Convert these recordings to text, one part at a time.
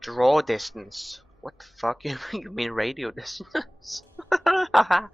Draw distance. What the fuck? You mean, radio distance?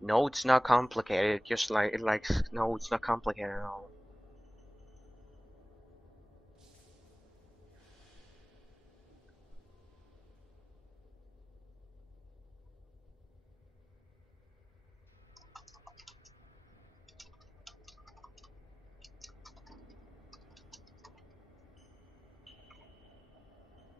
no, it's not complicated. Just like it likes. No, it's not complicated at all.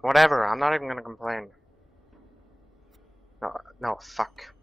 Whatever, I'm not even gonna complain. No, no, fuck.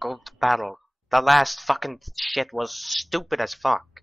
Go to battle. The last fucking shit was stupid as fuck.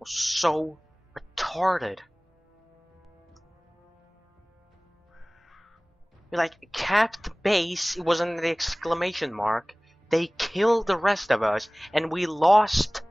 was so retarded. We like capped base, it wasn't the exclamation mark. They killed the rest of us, and we lost.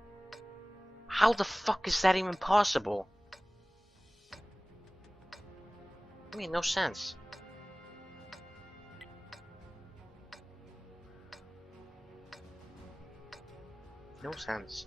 How the fuck is that even possible? Mean, no sense. No sense.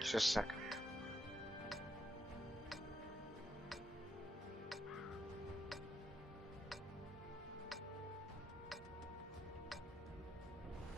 Just a second.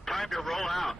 Time to roll out.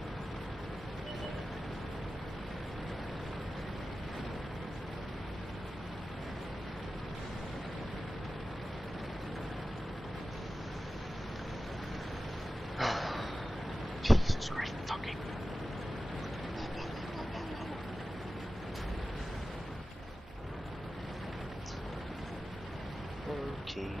Okay.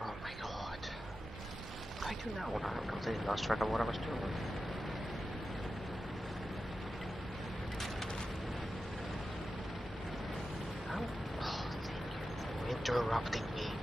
Oh my god. I do not want to completely lost track of what I was doing. How? Oh, thank you for interrupting me.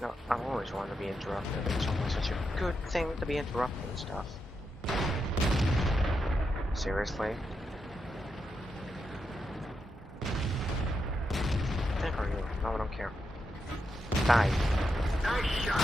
No, I've always wanted to be interrupted. It's always such a good thing to be interrupting stuff. Seriously? Thank you. No, I don't care. Die. Nice shot.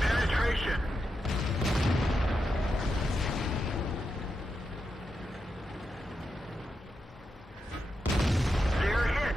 Penetration. They're hit.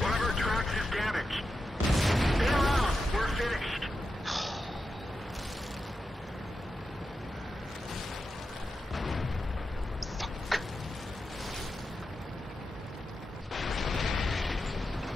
One of our tracks is damaged. Bail out. We're finished.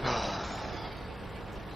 Fuck.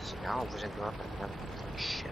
See, now I was interrupted again. Shit.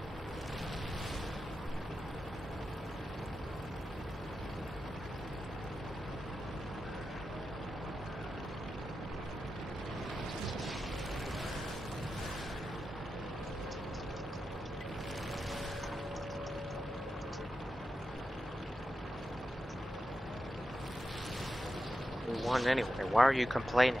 We won anyway. Why are you complaining?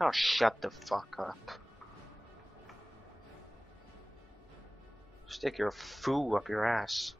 Oh, shut the fuck up. Stick your foo up your ass.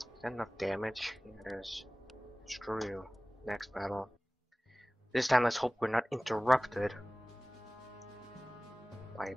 Is that enough damage? Yeah, it is. Screw you. Next battle. This time, let's hope we're not interrupted by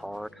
tard.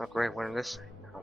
Oh great, on this side now.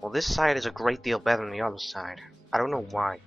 Well, this side is a great deal better than the other side. I don't know why.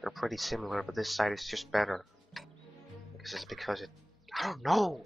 They're pretty similar, but this side is just better. I guess it's because it... I don't know!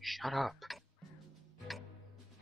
Shut up.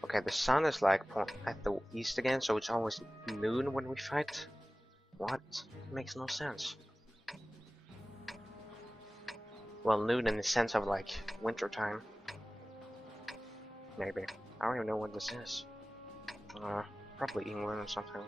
Okay, the sun is like at the east again, so it's always noon when we fight. What? makes no sense. Well, noon in the sense of like winter time. Maybe. I don't even know what this is. Uh, probably England or something.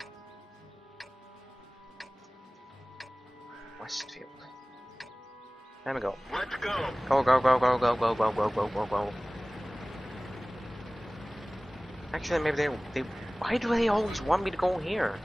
Westfield. There we go. Let's go. Go, go, go, go, go, go, go, go, go, go, go. Actually, maybe they, they, why do they always want me to go here?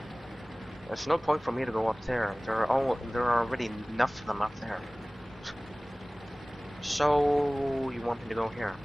There's no point for me to go up there. There are all, there are already enough of them up there. So, you want me to go here?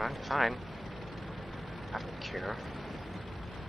Alright, fine. I don't care.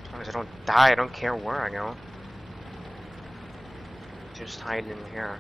As long as I don't die, I don't care where I go. Just hide in here.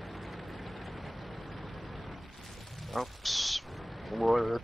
Oops. What?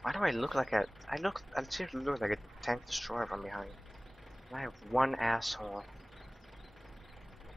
Why do I look like a... I look... I seriously look like a tank destroyer from behind. I have one asshole.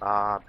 Bob.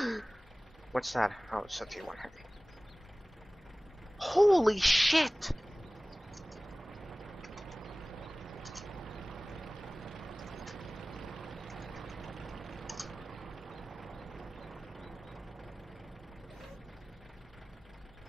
What's that? Oh, it's a T1 heavy. Holy shit!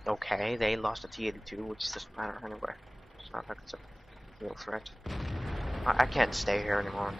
Okay, they lost a T-82, which doesn't matter anyway. It's not like it's a real threat. I, I can't stay here anymore.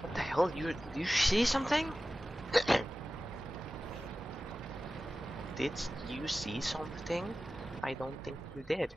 What the hell? You you see something? did you see something? I don't think you did.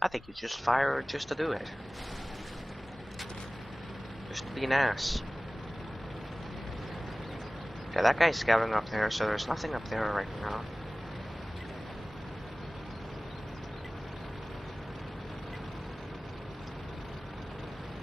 I think you just fired just to do it. Just to be an ass. Okay, that guy's scouting up there, so there's nothing up there right now.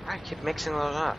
I keep mixing those up.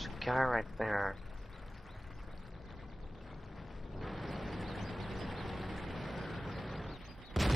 There's a guy right there.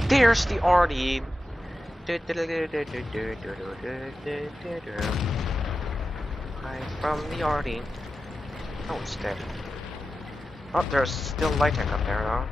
There's the RD. Hi from the RD. Oh, it's dead. Oh, there's still lighting up there though.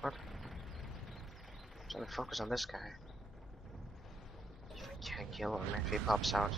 What? I'm Trying to focus on this guy. If I can't kill him, if he pops out.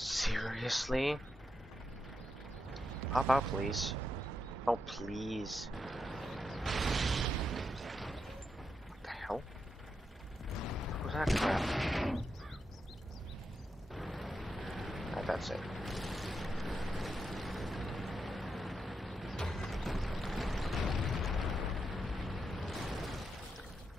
Seriously? Pop out, please. Oh, please. What the hell? What was that crap? Ah, that's it.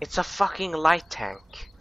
It's a fucking light tank.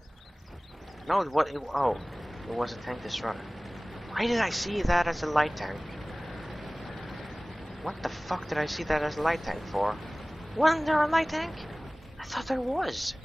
No, what? It, oh, it was a tank destroyer. Why did I see that as a light tank? What the fuck did I see that as a light tank for? Wasn't there a light tank? I thought there was.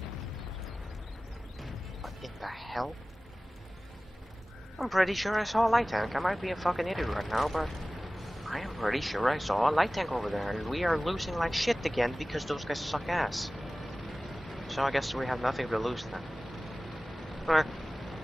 What in the hell? I'm pretty sure I saw a light tank. I might be a fucking idiot right now, but I am pretty sure I saw a light tank over there, and we are losing like shit again because those guys suck ass. So I guess we have nothing to lose then. Eh,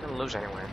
gonna lose anyway.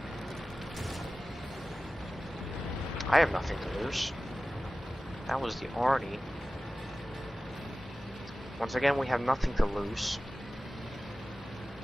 I have nothing to lose. That was the arty. Once again, we have nothing to lose.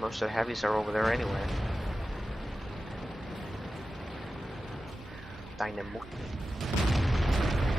Most of the heavies are over there anyway. Dynamo.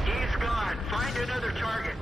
He's gone. Find another target.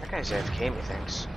That guy's AFK, methinks.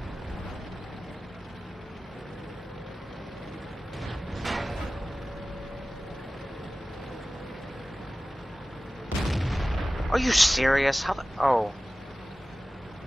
Are you serious? How the- Oh.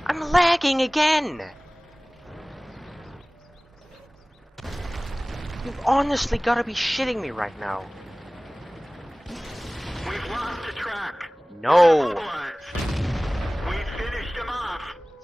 I'm lagging again! You've honestly gotta be shitting me right now. We've lost the track. No!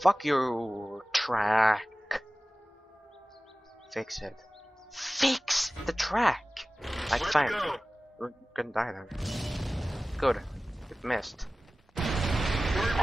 Fuck your track. Fix it. Fix the track! Like, Let's fine. go. We're gonna die then. Good. It missed.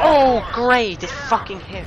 Oh, great! It fucking hit!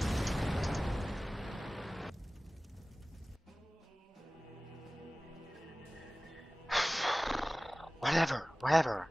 whatever, whatever.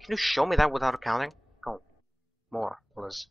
Can you show me that without accounting? Go. More, please.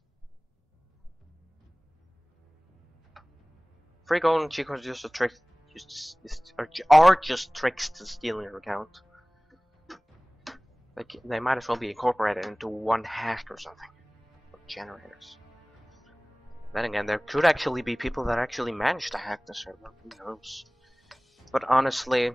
Free gold and Chico's just a trick. Just, just are, are just tricks to steal your account. Like they might as well be incorporated into one hack or something. Or generators. Then again, there could actually be people that actually manage to hack the server. Who knows? But honestly,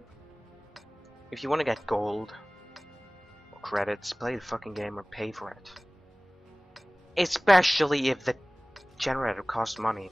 if you want to get gold or credits, play the fucking game or pay for it. Especially if the generator costs money.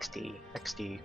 XD, XD.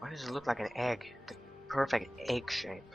Why does it look like an egg? The perfect egg shape.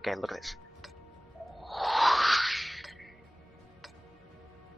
Okay, look at this.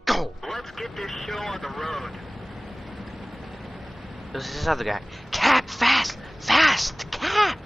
Go! Let's get this show on the road. This is this other guy. Cap, fast! Fast! Cap!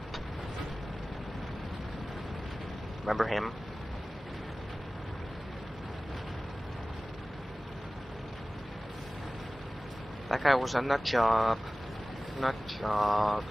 Remember him? That guy was a nut job. Nut job.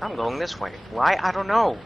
I'm going this way. Why? I don't know.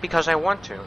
Because I want to.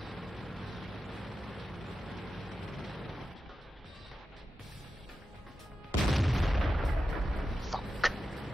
Fuck.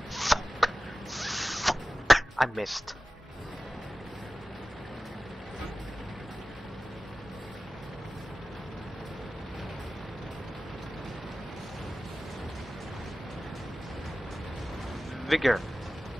Fuck. Fuck. I missed. Vigor.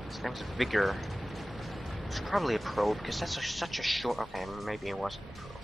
His name's Vigor. It's probably a probe, because that's a, such a short. Okay, maybe it wasn't a probe.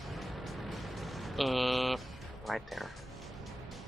Eh, right there.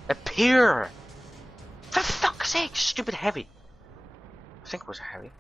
Appear. For fuck's sake, stupid heavy. I think it was a heavy.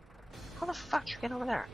How the fuck did you get over there?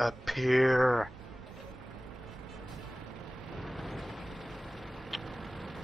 Appear.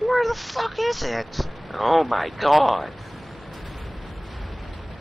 Where the fuck is it? Oh my god.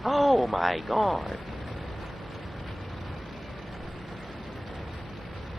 Oh my god.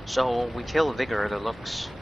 So we kill Vigor the looks.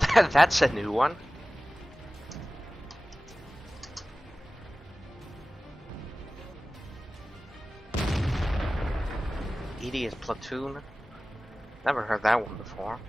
That's a new one. Idiot platoon. Never heard that one before.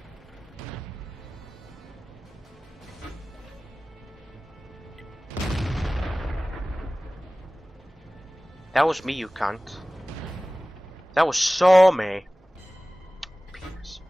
That was me, you cunt. That was so me. Penis.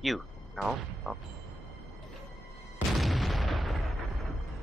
You. No? Oh.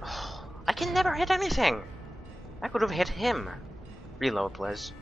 I can never hit anything. I could have hit him. Reload, please.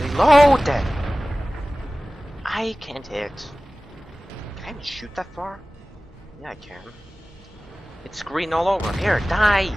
Reload! I can't hit. Can I even shoot that far? Yeah, I can. It's green all over. Here, die!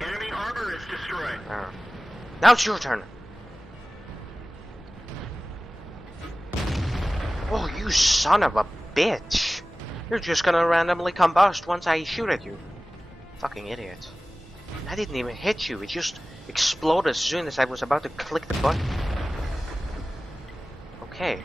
Enemy armor is destroyed. Uh, now it's your turn. Oh, you son of a bitch! You're just gonna randomly combust once I shoot at you. Fucking idiot. I didn't even hit you, it just exploded as soon as I was about to click the button. Okay.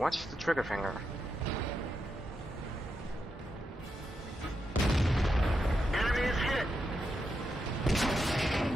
Watch the trigger finger. Enemy is hit.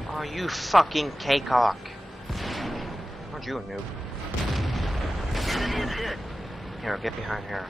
Are you fucking cakehawk. Aren't you a noob? Enemy is hit. Here, get behind here.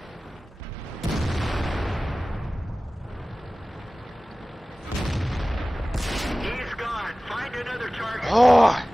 He's gone. Find another target. Oh!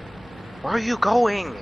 Where are you going?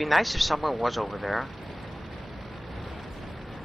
Be nice if someone was over there.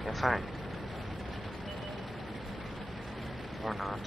Yeah, fine. Or not.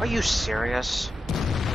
Are you serious?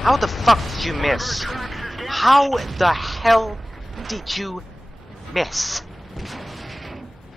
How the fuck did you miss? How the hell did you miss?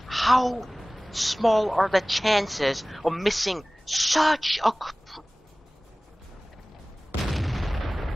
How small are the chances of missing such a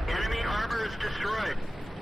Enemy armor is destroyed.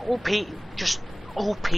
OP, just OP.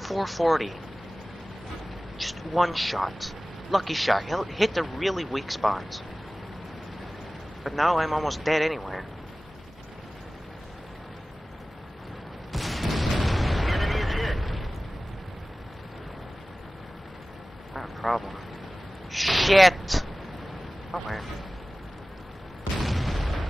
440. Just one shot. Lucky shot. He'll hit the really weak spots. But now I'm almost dead anyway. Enemy is hit. Not a problem. Shit! Oh man.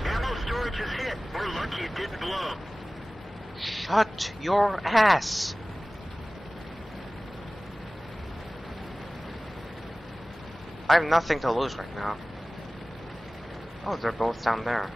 Ammo storage is hit. We're lucky it didn't blow. Shut your ass! I have nothing to lose right now. Oh, they're both down there.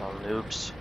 Well, noobs.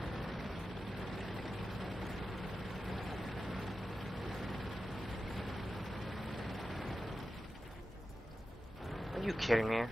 Are you kidding me?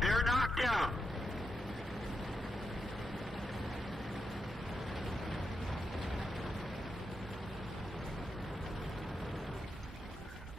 They're knocked down.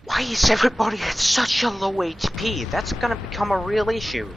Why is everybody at such a low HP? That's gonna become a real issue.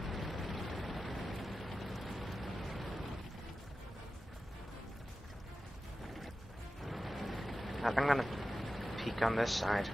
I'm gonna peek on this side.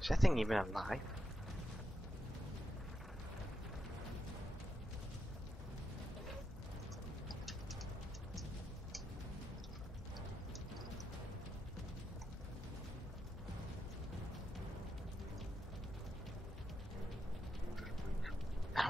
Is that thing even alive?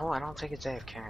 No, I don't think it's AFK.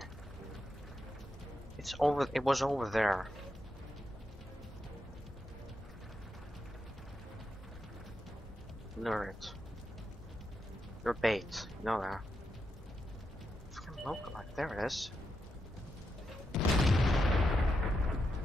It's over. It was over there. Lure it. Your bait. You know that. Fucking localike. There it is.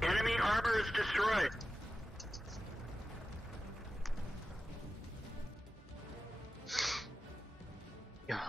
Enemy armor is destroyed.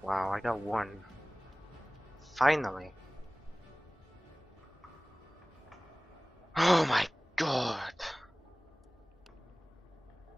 Wow, I got one. Finally. Oh my god.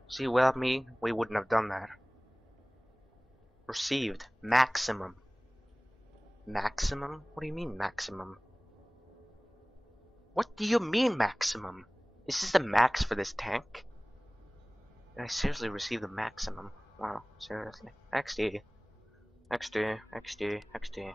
See, without me, we wouldn't have done that. Received. Maximum. Maximum? What do you mean maximum? What do you mean maximum? This is this the max for this tank? Did I seriously receive the maximum? Wow, seriously. XD. XD, XD, XD.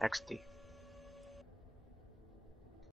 XD.